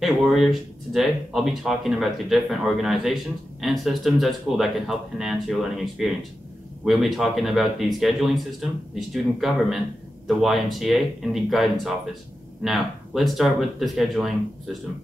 Hey Warriors, today I'll be talking about the different organizations and systems at school that can help enhance your learning experience. We'll be talking about the scheduling system, the student government, the YMCA, and the guidance office. Now, let's start with the scheduling system.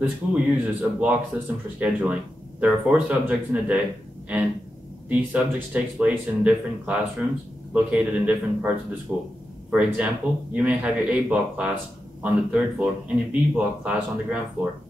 The school uses a block system for scheduling. There are four subjects in a day, and these subjects take place in different classrooms located in different parts of the school. For example, you may have your A block class on the third floor and a B block class on the ground floor.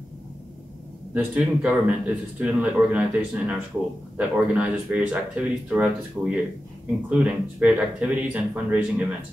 The student government is a student-led organization in our school that organizes various activities throughout the school year, including spirit activities and fundraising events.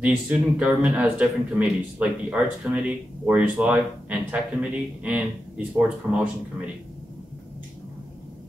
The student government has different committees, like the Arts Committee, Warriors Live, and Tech Committee, and the Sports Promotion Committee.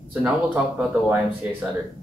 So now we'll talk about the YMCA Center.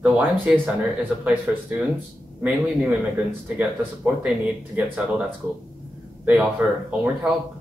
The YMCA Center is a place for students, mainly new immigrants, to get the support they need to get settled at school. They offer homework help,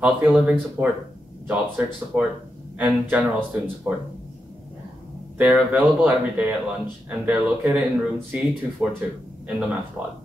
healthy living support, job search support, and general student support. They are available every day at lunch, and they're located in room C242 in the math pod.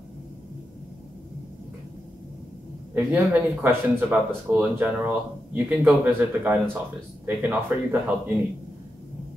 If you have any questions about the school in general, you can go visit the guidance office. They can offer you the help you need.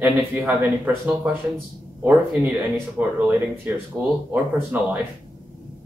And if you have any personal questions, or if you need any support relating to your school or personal life,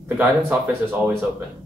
the guidance office is always open.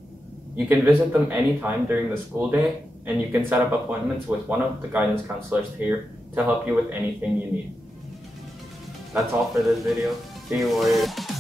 You can visit them anytime during the school day, and you can set up appointments with one of the guidance counselors here to help you with anything you need. That's all for this video. See you warriors.